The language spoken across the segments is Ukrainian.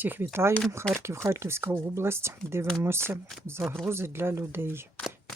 Всіх вітаю. Харків, Харківська область. Дивимося загрози для людей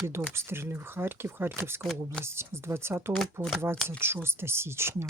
від обстрілів. Харків, Харківська область з 20 по 26 січня.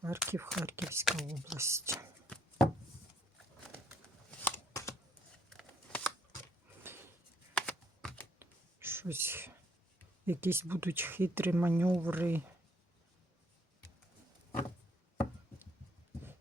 Харків, Харківська область. Щось, якісь будуть хитрі маневри.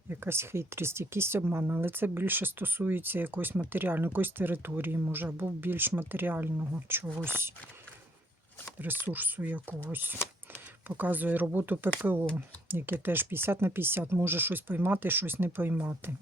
Якась хитрість, якийсь обман, але це більше стосується якоїсь матеріальної, якоїсь території, може, або більш матеріального чогось, ресурсу якогось. Показує роботу ППО, яке теж 50 на 50, може щось поймати, щось не поймати.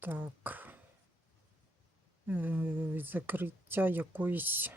Так. Е, Закриття якоїсь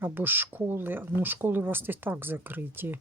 або школи. Ну, школи у вас і так закриті.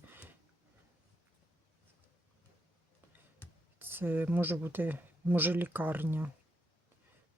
Це може бути, може, лікарня.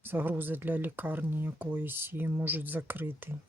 Загрози для лікарні якоїсь її можуть закрити.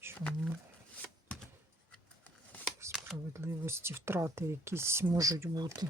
Що ну, справедливості, втрати якісь можуть бути.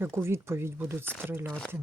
Яку відповідь будуть стріляти.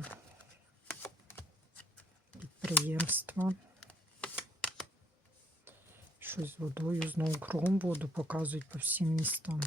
Підприємства. Щось з водою, знову кругом воду показують по всім містам.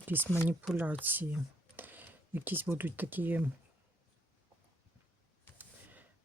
Якісь маніпуляції. Якісь будуть такі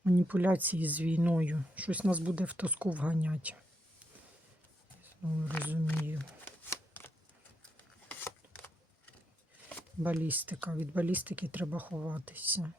маніпуляції з війною. Щось нас буде в тоску вганять. Знову розумію. Балістика. Від балістики треба ховатися.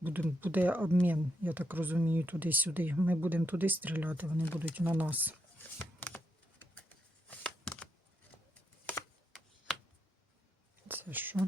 Буде, буде обмін, я так розумію, туди-сюди. Ми будемо туди стріляти, вони будуть на нас. Це що?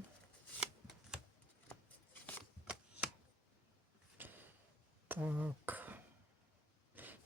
Так.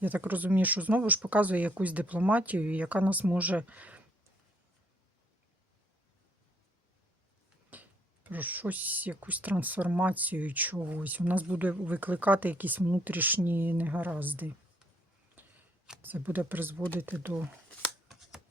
Я так розумію, що знову ж показує якусь дипломатію, яка нас може про щось, якусь трансформацію чогось. У нас буде викликати якісь внутрішні негаразди. Це буде призводити до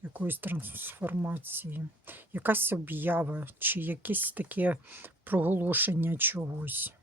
якоїсь трансформації. Якась об'ява чи якесь таке проголошення чогось.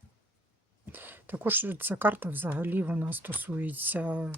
Також ця карта взагалі вона стосується,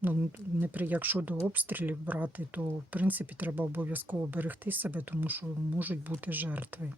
ну, не при, якщо до обстрілів брати, то в принципі треба обов'язково берегти себе, тому що можуть бути жертви.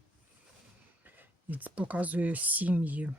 І це показує сім'ї.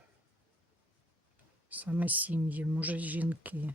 Саме сім'ї, може жінки.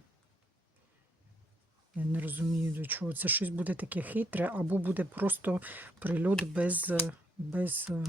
Я не розумію, до чого. Це щось буде таке хитре, або буде просто прильот без, без е,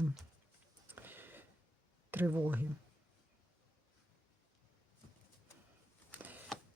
тривоги.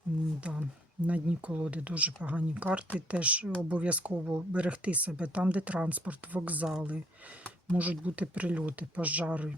Да. На дні колоди дуже погані карти. Теж обов'язково берегти себе там, де транспорт, вокзали. Можуть бути прильоти, пожари,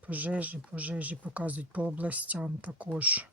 пожежі, пожежі показують по областям також.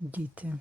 Діти.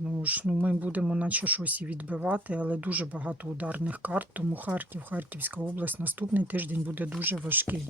Знову ж, ну, ми будемо наче щось і відбивати, але дуже багато ударних карт. Тому Харків, Харківська область наступний тиждень буде дуже важкий.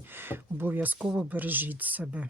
Обов'язково бережіть себе.